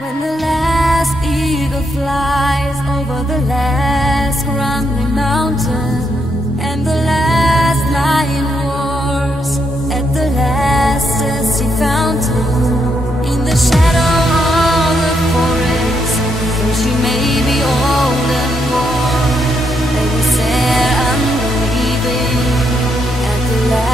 When the last eagle flies over the last crumbling mountain And the last lion roars at the last